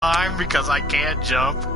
time because I can't jump.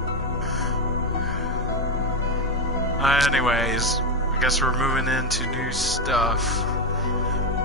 Uh, anyways, I guess we're moving into new stuff.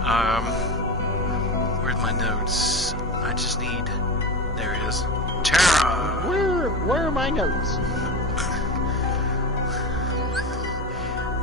Um, where's my notes? I just need. There it is. Terra. Where where are my notes?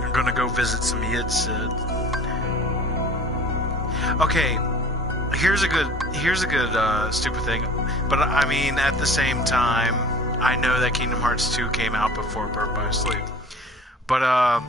I'm gonna go visit some Yen Sid. Okay, here's a good here's a good uh, stupid thing, but I mean at the same time, I know that Kingdom Hearts 2 came out before Birth by Sleep, but uh,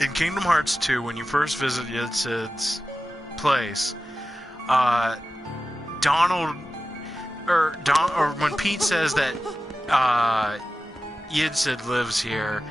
in Kingdom Hearts 2, when you first visit Yen Sid's place, uh, Donald or Don or when Pete says that uh, Yen Sid lives here,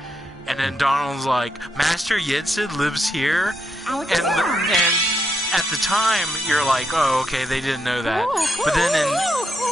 and then Donald's like, Master Yen Sid lives here, and the, and at the time you're like, oh, okay, they didn't know that. Oh, but then in,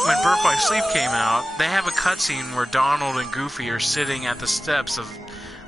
when Birth by Sleep came out, they have a cutscene where Donald and Goofy are sitting at the steps of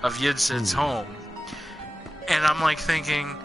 of Yen Sid's home, and I'm like thinking,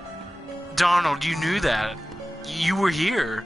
Donald, you knew that, you were here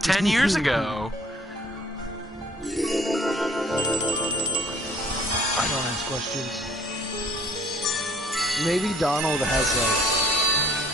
ten years ago. I don't ask questions. Maybe Donald has like,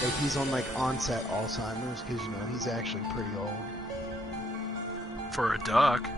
like he's on like onset Alzheimer's because you know he's actually pretty old. For a duck.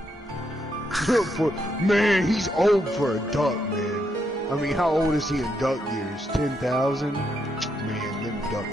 for, man, he's old for a duck, man. I mean, how old is he in duck years? Ten thousand? Man, them duck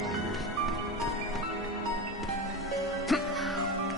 years.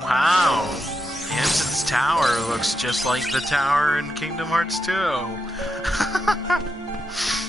Wow. Yen Sid's tower looks just like the tower in Kingdom Hearts 2.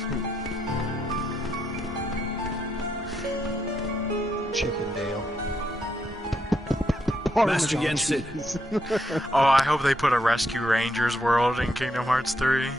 Master Parmesan Yensid. oh, I hope they put a Rescue Rangers world in Kingdom Hearts 3.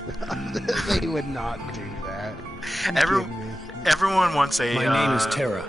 they would not do that. Every, everyone wants a My name is uh, Terra.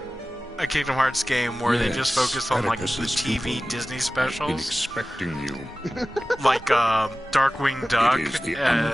a Kingdom Hearts game where they just focus on like the TV pupil. Disney Been specials, expecting you. like uh, Darkwing Duck it is the and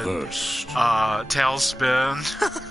uh, Tailspin.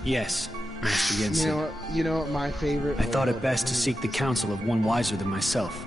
Yes, Master Yensid. You know what? You know what? My favorite. I thought it best to seek the counsel of one wiser than myself.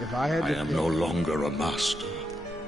If I had I to am pick, no longer a master.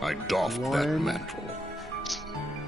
I doffed that mantle.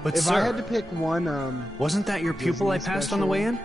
But if sir, I had to pick one, um, wasn't that your pupil I Disney passed on the way in?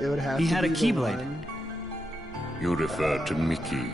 it would have He to had a be the Keyblade. You refer to Mickey.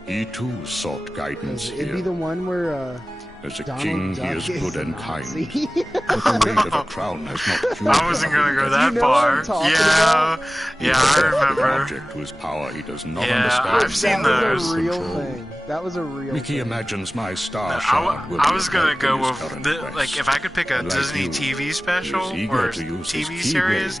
He too sought guidance It'd be the one where uh, As a Donald king, Duck he is is good a and kind. But the weight of a crown has not cured I wasn't gonna go that You know what I'm far. talking Yeah, about? yeah, I An remember. object whose power he does not Yeah, understand. I've seen that those. was a real thing. That was a real. Mickey thing. imagines my star I, shard will w- I be was of gonna help go in his with current the, quest. like if I could pick a like Disney you, TV special or to TV series,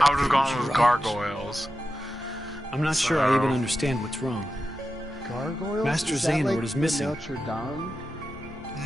I would have gone with right. Gargoyles. I'm not sure I even understand what's wrong. Gargoyles. Master is that Xehanort like is missing. Notre Dame.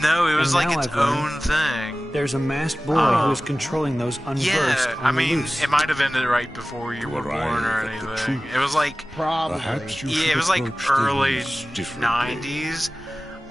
No, it was And like its own thing. There's a masked boy Oh. who is controlling those unversed Yeah, on I the mean, loose. it might have ended right before you were arrive born or anything. It was like, Probably. Yeah, it was like early '90s.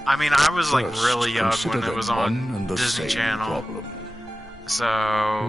I mean, I was like really young when it was on and the Disney Channel. problem. So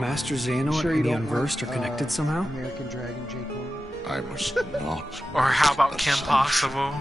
Master Xehanort Sure and the unversed are connected uh, somehow? American Dragon Jake Long. I must not. Or how about Kim Possible?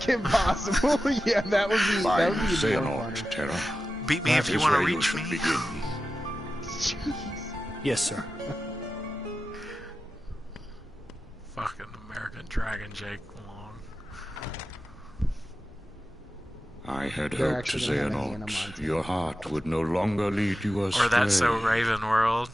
Assumptions. Kim Possible. yeah, that would be that Find would be more Xehanort, funny. Terra. beat me That if you want to reach me. begin. Jeez. Yes, sir. Fucking American Dragon Jake Long. I had They're hoped, gonna have a Hannah Xehanort, your heart would no longer lead you astray. Or that's so Raven World.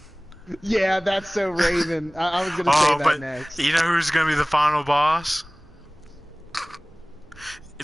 Yeah, that's so Raven. I, I was gonna oh, say Oh, that but next. you know who's gonna be the final boss?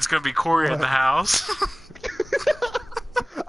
It's gonna be Cory in the house.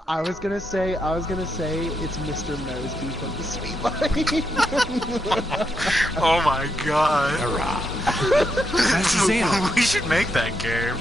I was gonna say, I was gonna say it's Mr. Moseby from the Suite Life. oh my god. Master Xehanort. we should make that game.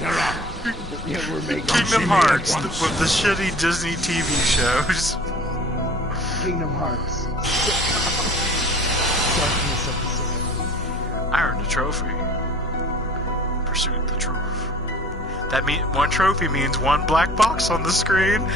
yeah, we're making Kingdom Hearts at once. with the shitty Disney TV shows. Kingdom Hearts. Darkness of the City. I earned a trophy. That mean one trophy means one black box on the screen.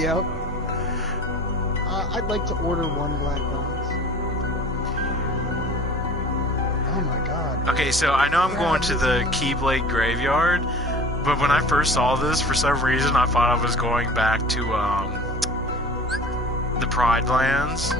Yep. Uh, I'd like to order one black box. Oh my god. okay, so I know I'm going to the Keyblade graveyard, But when I first saw this, for some reason, I thought I was going back to um, the Pride Lands.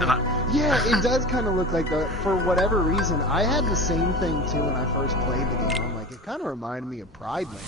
And I, Yeah, it does kind of look like that. For whatever reason, I had the same thing too when I first played the game. I'm like, it kind of reminded me of Pride Land.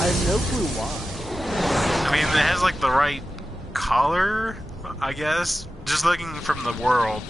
I have no clue why. I mean, it has like the right color, I guess. Just looking from the world.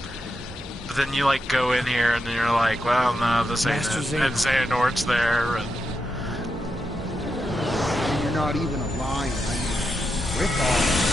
But then you like go in here and then you're like, well, no, this ain't Master it. And Xehanort's there. And, And you're not even a lion. I mean, with all.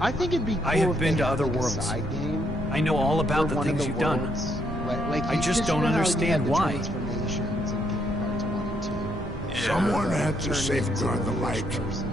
I think it'd be cool I have if been to other like, worlds. side game I know all about the things the you've done. Like, like I you- just don't know how you understand why. transformations in Kingdom Hearts 1 and 2. yeah. Someone had to safeguard the light person.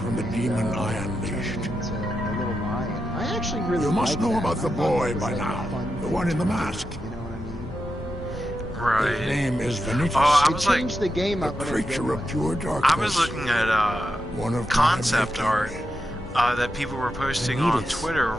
from the And, demon uh, I unleashed. a little lion. I actually really You must like know that. about the boy by like, now, the one in the mask. You know what I mean? His name is Vanitas, Oh, I was like- changed the game a up, but in a creature of way. pure darkness. I was looking at uh, one of concept making. art uh, that people were posting on Twitter.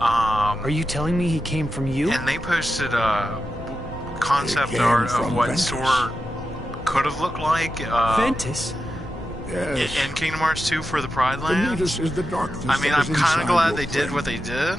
Um, Are you telling me he came from you? and they posted uh, concept art of what Ventus. Sora could have looked like uh, Ventus? Yes. in Kingdom Hearts 2 for the Pride Land. Vanitas is the darkness. I mean, I'm kind of glad your they did what they did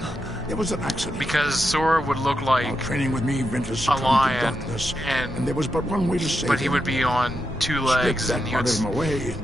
It was an accident. because Sora would look While like, training with me, Ventus a lion, darkness, and- and there was but one way to save but he would be on two legs and he would. of him away.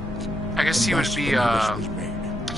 I guess he would be Vanitas a was made.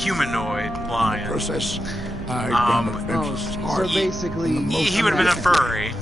Humanoid In lion. process, I Um, damaged Ventus' Oh, so basically, He, he would have been a furry.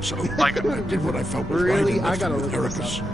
So Like- I did what I felt was Really? right and I gotta him look this up.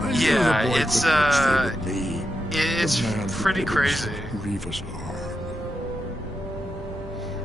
I Yeah, it's, could not stay uh. It's The man who pretty crazy. Grievous harm.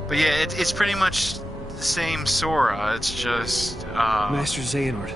But yeah, it, it's pretty much the same Sora. It's just uh, Master Xehanort.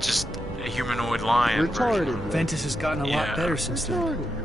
just a humanoid lion. retarded. version. Ventus has gotten a Yeah. lot better since then.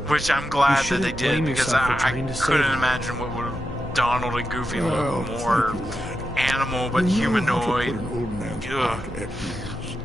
Which I'm glad that they did because I, I couldn't imagine what would Donald and Goofy Well, look more thank you, lad. animal but You know how to put humanoid. an old man's Ugh. heart at ease.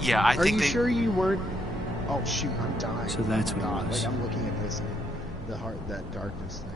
Yeah, I Are think Are you they. sure you weren't? Oh shoot, I'm dying. So that's what it was. Like I'm looking at this, the heart, that darkness thing.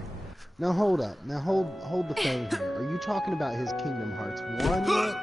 Now hold up. Now hold hold the phone here. Are you talking about his Kingdom Hearts one look?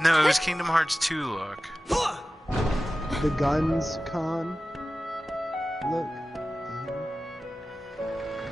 No, it was Kingdom Hearts 2 look. The guns con look?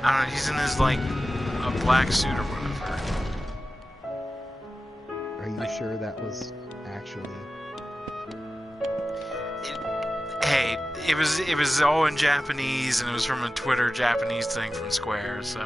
I don't know. He's in his like a black suit or whatever. Are you sure that was actually? Hey, it was it was all in Japanese and it was from a Twitter Japanese thing from Square. So.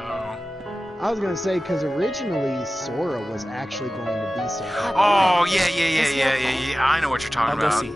I was gonna say because originally Sora was actually going to be Sora. Oh yeah, yeah, yeah, yeah, yeah, yeah. I know what you're talking about. see.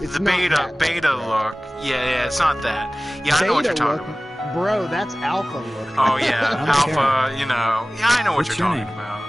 It's the beta, beta look. Yeah, yeah, it's not that. Yeah, I know what you're talking look, about. Bro, that's Alpha look. Oh yeah, I'm Alpha. You know. Yeah, I know what What's you're your talking name? about.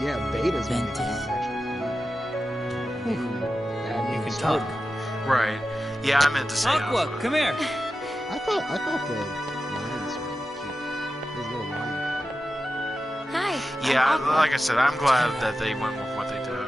Yeah, Beta's gonna be Ventus. Hmm, you can talk. Right. Yeah, I meant to say Aqua, Alpha. come here. I thought I thought the Yeah, like I said, I'm glad that they went with what they did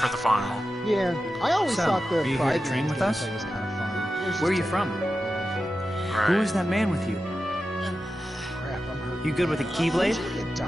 for the final. Yeah, I always So, thought the are you here to Pride train with us? gameplay was kind of fun. Was Where are you from? Right. Who is that man with you? Crap, I'm hurt. You good with a keyblade? Get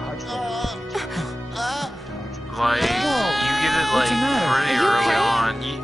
Like you get it like the matter? pretty early on. You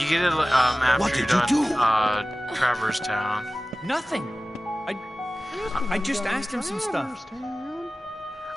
you get it um after What you're did you done do? uh Traverse Town. Nothing. I I just asked him some stuff.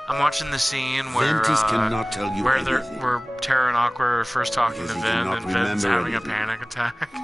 I'm watching the scene where Ventus uh, cannot tell you where they're anything. where Terra and Aqua are first talking Because to he Ven and Ven's remember having a panic attack.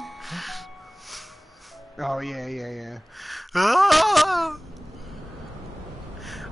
Oh yeah, yeah, yeah. Ah!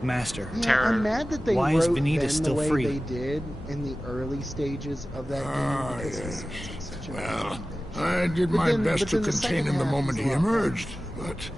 Master. Yeah, Terra. I'm mad that they Why wrote is Benita Ben still the way free? they did in the early stages of that Ah, game because yes. he's, he's such a Well. I did But my then- best to contain him the moment he a lot better. emerged, but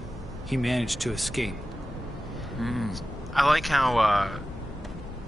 He managed to escape. I like how uh,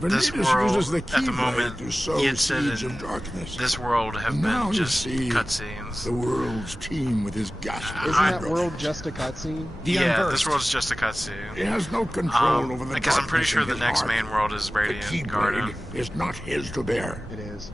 This world, uses the at the moment, to sow he had said seeds in of darkness. this world have Now been just see cutscenes. The world's team with his ghastly Isn't that world just a cutscene? The Yeah, Unversed. this world's just a cutscene. He has no control Um, over the because I'm pretty sure the next heart. main world is The Radiant keyblade Garden. is not his to bear. It is.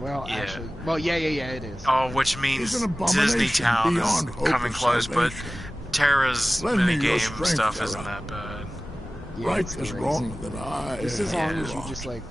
Well, Yeah. actually, well, yeah, yeah, yeah, it is. Oh, which means Disney Town is coming close, but salvation. Terra's Lend me your minigame strength, stuff isn't that bad. Yeah, right it's is crazy. wrong that I Just as long as you just like,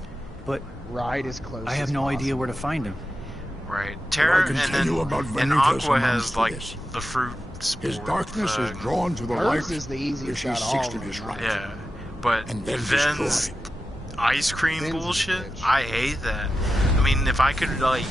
But ride as close. I have as no possible. idea where to find him. Right. Terra can and tell then you about and Vanitas Aqua has like this. the fruit sport His darkness is uh, drawn to the Hers light, is the easiest which he out of seeks all to of them, disrupt. Yeah. But And then Ven's ice cream Ven's bullshit. I hate that. I mean, if I could like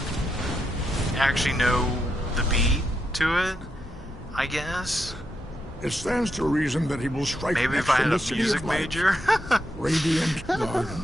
actually know the beat to it, I guess. It stands to reason that he will strike Maybe next if I to had the a music major. Radiant Garden.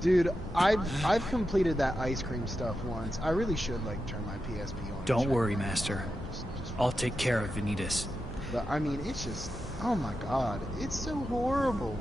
Dude, I've I've completed that ice cream stuff once. I really should like turn my PSP on. Don't worry. Master. Just, just, I'll take care of Vanitas. but I mean, it's just, oh my god, it's so horrible.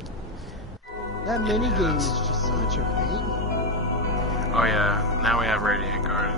That mini game is just such a pain. oh yeah, now we have Radiant Garden.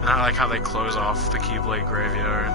And I like how they close off the Keyblade graveyard.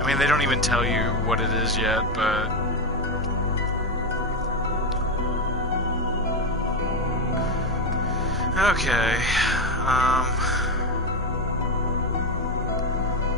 I mean, they don't even tell you what it is yet, but Okay. Um